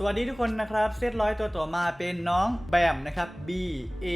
สวัสดีทุกคนนะครับเซตร้อยตัวต่อมาเป็นน้องแบมนะครับ B A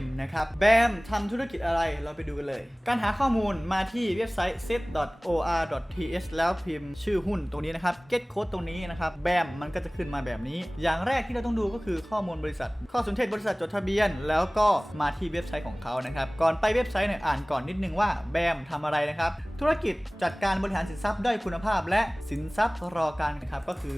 M นะครับแบมทำธุรกิจอะไรเราไปดูกันเลย การหาข้อมูลมาที่เว็บไซต์ set.or.th แล้วพิมพ์ชื่อหุ้นตรงนี้นะครับ get code ตรงนี้นะครับแบมมันก็จะขึ้นมาแบบนี้ อย่างแรกที่เราต้องดูก็คือข้อมูลบริษัท ข้อสนเทศบริษัทจดทะเบียน แล้วก็มาที่เว็บไซต์ของเขานะครับก่อนไปเว็บไซต์เนี่ยอ่านก่อนนิดนึงว่าแบมทำอะไรนะครับธุรกิจจัดการบริหารสินทรัพย์ด้อยคุณภาพ และสินทรัพย์รอการนะครับก็คือ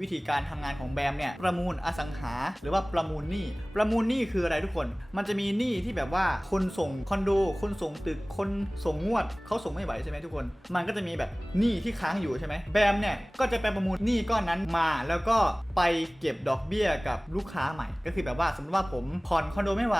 วิธีการทำงานของแบมเนี่ยประมูลอสังหา หรือว่าประมูลหนี้ประมูลหนี้คืออะไรทุกคน มันจะมีหนี้ที่แบบว่าคนส่งคอนโดคนส่งตึกคนส่งงวดเขาส่งไม่ไหวใช่ไหมทุกคน มันก็จะมีแบบหนี้ที่ค้างอยู่ใช่ไหมแบมเนี่ยก็จะไปประมูลหนี้ก้อนนั้นมาแล้วก็ไปเก็บดอกเบี้ยกับลูกค้าใหม่ ก็คือแบบว่าสมมติว่าผมผ่อนคอนโดไม่ไหว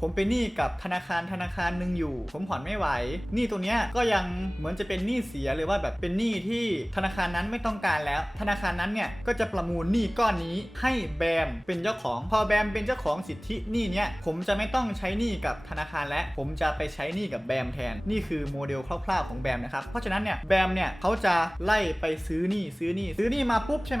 ผมเป็นหนี้กับธนาคารธนาคารหนึ่งอยู่ ผมผ่อนไม่ไหวหนี้ตัวเนี้ยก็ยังเหมือนมันจะเป็นหนี้เสียเลยว่าแบบเป็นหนี้ที่ธนาคารนั้นไม่ต้องการแล้ว ธนาคารนั้นเนี่ยก็จะประมูลหนี้ก้อนนี้ให้แบมเป็นเจ้าของ พอแบมเป็นเจ้าของสิทธิหนี้เนี้ยผมจะไม่ต้องใช้หนี้กับธนาคารและผมจะไปใช้หนี้กับแบมแทน นี่คือโมเดลคร่าวๆของแบมนะครับ เพราะฉะนั้นเนี่ยแบมเนี่ยเขาจะไล่ไปซื้อหนี้ซื้อหนี้ซื้อหนี้มาปุ๊บใช่ไ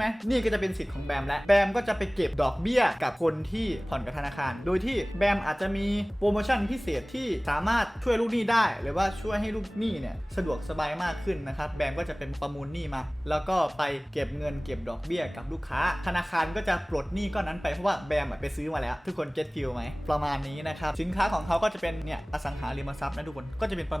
หมหนี่ก็จะเป็นสิทธิ์ของแบมและแบมก็จะไปเก็บดอกเบี้ยกับคนที่ผ่อนกับธนาคาร โดยที่แบมอาจจะมีโปรโมชั่นพิเศษที่สามารถช่วยลูกหนี้ได้ หรือว่าช่วยให้ลูกหนี้เนี่ยสะดวกสบายมากขึ้นนะครับแบมก็จะเป็นประมูลหนี้มา แล้วก็ไปเก็บเงินเก็บดอกเบี้ยกับลูกค้า ธนาคารก็จะปลดหนี้ก้อนนั้นไปเพราะว่าแบมอะไปซื้อมาแล้ว ทุกคนเก็ตฟิลไหมประมาณนี้นะครับสินค้าของเขาก็จะเป็นเนี่ยอสังหาริมทรัพย์นะทุกคนก็จะเป็นประ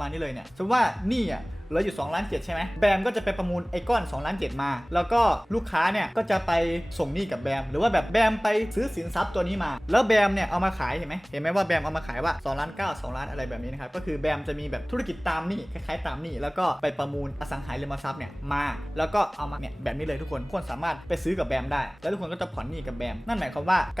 มาณนี้เลยเนี่ยสมมติว่าหนี้อะเหลืออยู่2ล้าน7ใช่ไหมแบมก็จะไปประมูลไอ้ก้อน2ล้าน7มา แล้วก็ลูกค้าเนี่ยก็จะไปส่งหนี้กับแบมหรือว่าแบบแบมไปซื้อสินทรัพย์ตัวนี้มา แล้วแบมเนี่ยเอามาขายเห็นไหมเห็นไหมว่าแบมเอามาขายว่า2ล้าน9 2ล้านอะไรแบบนี้นะครับก็คือแบมจะมีแบบธุรกิจตามหนี้คล้ายๆตามหนี้แล้วก็ไปประมูลอสังหาริมทรัพย์เนี่ยมาแล้วก็เอามาเนี่ยแบบนี้เลยทุกคนทุกคนสามารถไปซื้อกับแบมได้ แล้วทุกคนก็จะผ่อนหนี้กับแบมนั่นหมายความว่าก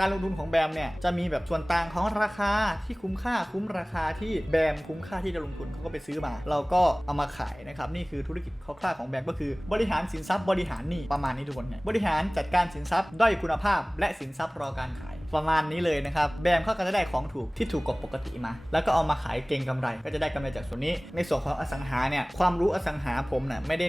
ารลงทุนของแบมเนี่ยจะมีแบบส่วนต่างของราคาที่คุ้มค่าคุ้มราคาที่แบมคุ้มค่าที่จะลงทุนเขาก็ไปซื้อมา เราก็เอามาขายนะครับนี่คือธุรกิจคร่าวๆของแบงก็คือบริหารสินทรัพย์บริหารหนี้ประมาณนี้ทุกคนเนี่ยบริหารจัดการสินทรัพย์ด้อยคุณภาพ และสินทรัพย์รอการขายประมาณนี้เลยนะครับแบมเขาก็จะได้ของถูกที่ถูกกว่าปกติมา แล้วก็เอามาขายเก่งกำไร ก็จะได้กำไรจากส่วนนี้ ในส่วนของอสังหาเนี่ยความรู้อสังหาผมเนี่ยไม่ได้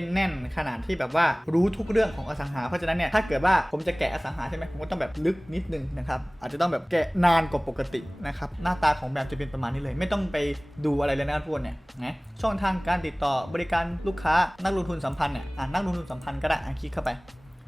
แน่นขนาดที่แบบว่ารู้ทุกเรื่องของอสังหา เพราะฉะนั้นเนี่ยถ้าเกิดว่าผมจะแกะอสังหาใช่ไหมผมก็ต้องแบบลึกนิดนึงนะครับอาจจะต้องแบบแกะนานกว่าปกตินะครับหน้าตาของแบมจะเป็นประมาณนี้เลย ไม่ต้องไปดูอะไรเลยนะครับทุกคนเนี่ยนะช่องทางการติดต่อบริการลูกค้านักลงทุนสัมพันธ์เนี่ยอ่านักลงทุนสัมพันธ์ก็ได้คลิกเข้าไป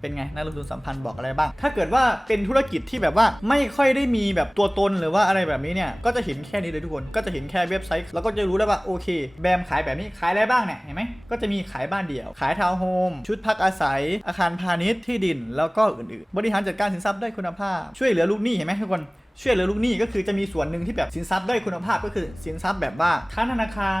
เป็นไงนักลงทุนสัมพันธ์บอกอะไรบ้าง ถ้าเกิดว่าเป็นธุรกิจที่แบบว่าไม่ค่อยได้มีแบบตัวตนหรือว่าอะไรแบบนี้เนี่ย ก็จะเห็นแค่นี้เลยทุกคน ก็จะเห็นแค่เว็บไซต์ แล้วก็จะรู้แล้วว่าโอเค แบมขายแบบนี้ขายอะไรบ้างเนี่ย เห็นไหม ก็จะมีขายบ้านเดี่ยว ขายทาวน์โฮม ชุดพักอาศัย อาคารพาณิชย์ ที่ดิน แล้วก็อื่นๆ บริหารจัดการสินทรัพย์ได้คุณภาพ ช่วยเหลือลูกหนี้เห็นไหมทุกคน ช่วยเหลือลูกหนี้ก็คือจะมีส่วนหนึ่งที่แบบสินทรัพย์ด้อยคุณภาพก็คือสินทรัพย์แบบว่าค้าธนาคาร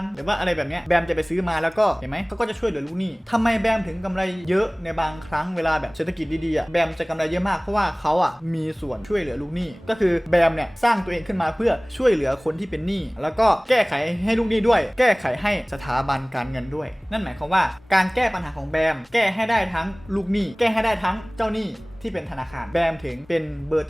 หรือว่าอะไรแบบเนี้ยแบมจะไปซื้อมาแล้วก็เห็นไหมเขาก็จะช่วยเหลือลูกหนี้ทำไมแบมถึงกำไรเยอะในบางครั้งเวลาแบบเศรษฐกิจดีๆอะแบมจะกำไรเยอะมากเพราะว่าเขาอะมีส่วนช่วยเหลือลูกหนี้ ก็คือแบมเนี่ยสร้างตัวเองขึ้นมาเพื่อช่วยเหลือคนที่เป็นหนี้แล้วก็แก้ไขให้ลูกหนี้ด้วย แก้ไขให้สถาบันการเงินด้วย นั่นหมายความว่าการแก้ปัญหาของแบมแก้ให้ได้ทั้งลูกหนี้ แก้ให้ได้ทั้งเจ้าหนี้ที่เป็นธนาคารแบมถึงเป็นเบอร์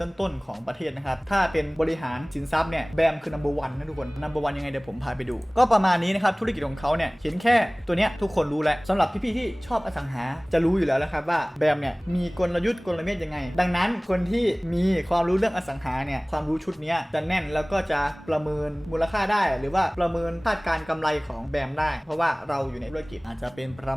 ต้นๆของประเทศนะครับ ถ้าเป็นบริหารสินทรัพย์เนี่ยแบมคือ number one นะทุกคน number one ยังไงเดี๋ยวผมพาไปดู ก็ประมาณนี้นะครับ ธุรกิจของเขาเนี่ยเห็นแค่ตัวเนี้ยทุกคนรู้แล้วสำหรับพี่ๆที่ชอบอสังหาจะรู้อยู่แล้วนะครับว่าแบมเนี่ยมีกลยุทธ์กลเม็ดยังไง ดังนั้นคนที่มีความรู้เรื่องอสังหาเนี่ยความรู้ชุดนี้จะแน่นแล้วก็จะประเมินมูลค่าได้ หรือว่าประเมินคาดการณ์กำไรของแบมได้ เพราะว่าเราอยู่ในธุรกิจอาจจะเป็นประ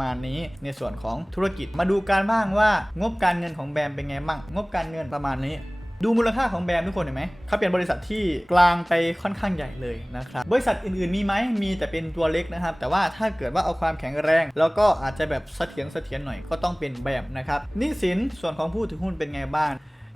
มาณนี้ในส่วนของธุรกิจมาดูการบ้างว่างบการเงินของแบมเป็นไงบ้างงบการเงินประมาณนี้ ดูมูลค่าของแบรนด์ทุกคนเห็นไหมเขาเป็นบริษัทที่กลางไปค่อนข้างใหญ่เลยนะครับบริษัทอื่นๆมีไหมมีแต่เป็นตัวเล็กนะครับ แต่ว่าถ้าเกิดว่าเอาความแข็งแรง แล้วก็อาจจะแบบเสถียรเสถียรหน่อยก็ต้องเป็นแบรนะครับนี้สินส่วนของผู้ถือหุ้นเป็นไงบ้าง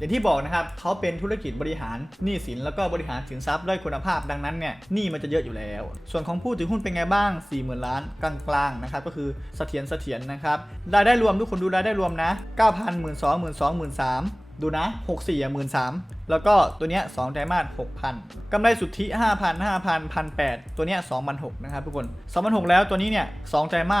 อย่างที่บอกนะครับเขาเป็นธุรกิจบริหารหนี้สินแล้วก็บริหารสินทรัพย์ด้วยคุณภาพดังนั้นเนี่ยหนี้มันจะเยอะอยู่แล้ว ส่วนของผู้ถือหุ้นเป็นไงบ้าง 4 0,000 ล้านกลางๆนะครับก็คือเสถียรเสถียรนะครับรายได้รวมทุกคนดูรายได้รวมนะ9,000 12,000 20,000 3ดูนะ 64อะ13,000 แล้วก็ตัวเนี้ย2ไตรมาส6,000กำไรสุทธิ5,000 5,000 1,800ตัวเนี้ย2,600นะครับทุกคน2,600แล้วตัวนี้เนี่ย2ไตรมา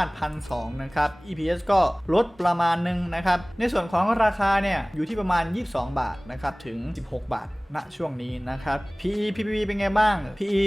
ส1,200นะครับ EPS ก็ลดประมาณนึงนะครับ ในส่วนของราคาเนี่ยอยู่ที่ประมาณ 22 บาทนะครับถึง 16 บาทณช่วงนี้นะครับ PE P/B เป็นไงบ้าง PE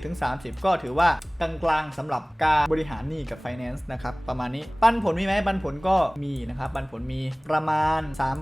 20-30 ก็ถือว่ากลางๆสำหรับการบริหารหนี้กับ Finance นะครับประมาณนี้ปันผลมีไหมปันผลก็มีนะครับปันผลมีประมาณ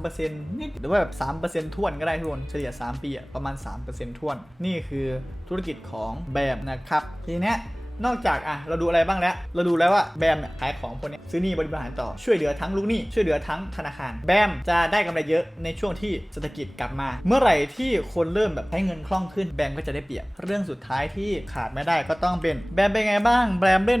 3%นิดหรือว่าแบบ3%ท่วนก็ได้ทุกคนเฉลี่ย 3 ปีประมาณ 3%ท่วน นี่คือธุรกิจของแบบนะครับ ทีเนี้ย นอกจากอะเราดูอะไรบ้างแล้วเราดูแล้วว่าแบมเนี่ยขายของคนเนี้ยซื้อนี้บริหารต่อช่วยเหลือทั้งลูกหนี้ช่วยเหลือทั้งธนาคาร แบมจะได้กำไรเยอะในช่วงที่เศรษฐกิจกลับมา เมื่อไหร่ที่คนเริ่มแบบใช้เงินคล่องขึ้นแบมก็จะได้เปรียบ เรื่องสุดท้ายที่ขาดไม่ได้ก็ต้องเป็นแบมเป็นไงบ้างแบมเล่น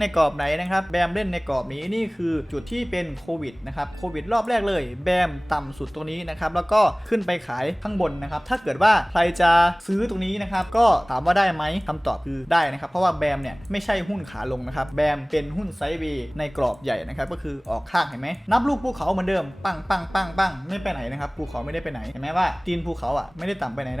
ในกรอบไหนนะครับแบมเล่นในกรอบนี้นี่คือจุดที่เป็นโควิดนะครับโควิดรอบแรกเลยแบมต่ำสุดตรงนี้นะครับแล้วก็ขึ้นไปขายข้างบนนะครับถ้าเกิดว่าใครจะซื้อตรงนี้นะครับก็ถามว่าได้ไหมคำตอบคือได้นะครับเพราะว่าแบมเนี่ยไม่ใช่หุ้นขาลงนะครับ แบมเป็นหุ้นไซด์เวย์ในกรอบใหญ่นะครับ ก็คือออกข้างเห็นไหม นับลูกภูเขาเหมือนเดิม ปังปังปังปังไม่ไปไหนนะครับ ภูเขาไม่ได้ไปไหน เห็นไหมว่าตีนภูเขาอะไม่ได้ต่ำไปไหน แ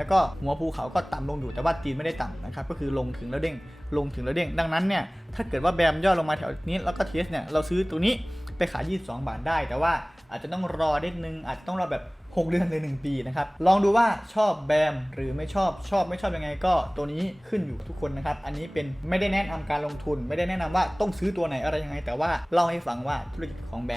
ล้วก็หัวภูเขาก็ต่ำลงอยู่ แต่ว่าตีนไม่ได้ต่ำนะครับ ก็คือลงถึงแล้วเด้ง ลงถึงแล้วเด้ง ดังนั้นเนี่ย ถ้าเกิดว่าแบมย่อลงมาแถวนี้ แล้วก็เทสเนี่ย เราซื้อตัวนี้ไปขาย 22 บาทได้ แต่ว่าอาจจะต้องรอนิดนึง อาจจะต้องรอแบบ 6 เดือนหรือ1ปีนะครับ ลองดูว่าชอบแบมหรือไม่ชอบชอบไม่ชอบยังไงก็ตัวนี้ขึ้นอยู่ทุกคนนะครับ อันนี้เป็นไม่ได้แนะนำการลงทุน ไม่ได้แนะนำว่าต้องซื้อตัวไหนอะไรยังไง แต่ว่าเล่าให้ฟังว่าธุรกิจของแบ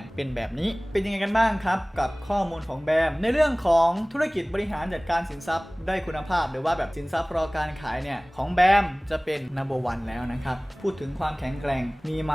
มเป็นแบบนี้ เป็นยังไงกันบ้างครับ กับข้อมูลของแบมในเรื่องของธุรกิจบริหารจัดการสินทรัพย์ได้คุณภาพ หรือว่าแบบสินทรัพย์รอการขายเนี่ยของแบมจะเป็น number one แล้วนะครับพูดถึงความแข็งแกร่งมีไหม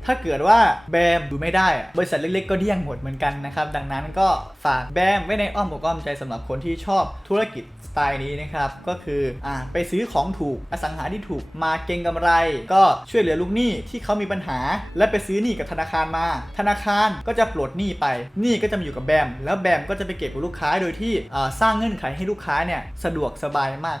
ถ้าเกิดว่าแบมดูไม่ได้บริษัทเล็กๆก็เดี้ยงหมดเหมือนกันนะครับดังนั้นก็ฝากแบมไว้ในอ้อมอกอ้อมใจสำหรับคนที่ชอบธุรกิจสไตล์นี้นะครับ ก็คืออ่าไปซื้อของถูกอสังหาที่ถูกมาเก็งกำไร ก็ช่วยเหลือลูกหนี้ที่เขามีปัญหา และไปซื้อหนี้กับธนาคารมา ธนาคารก็จะปลดหนี้ไปหนี้ก็จะมาอยู่กับแบม แล้วแบมก็จะไปเก็บกับลูกค้าโดยที่อ่าสร้างเงื่อนไขให้ลูกค้าเนี่ยสะดวกสบายมาก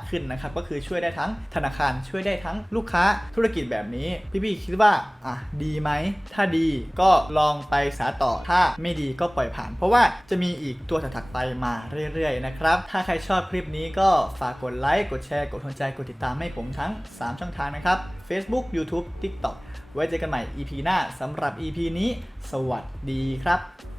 ขึ้นนะครับก็คือช่วยได้ทั้งธนาคารช่วยได้ทั้งลูกค้าธุรกิจแบบนี้ พี่ๆคิดว่าอะดีไหมถ้าดีก็ลองไปสาต่อถ้าไม่ดีก็ปล่อยผ่าน เพราะว่าจะมีอีกตัวถัดไปมาเรื่อยๆนะครับ ถ้าใครชอบคลิปนี้ก็ฝากกดไลค์ กดแชร์ กดหัวใจ กดติดตามให้ผมทั้ง 3 ช่องทางนะครับ Facebook YouTube TikTok ไว้เจอกันใหม่ EP หน้าสำหรับ EP นี้ สวัสดีครับ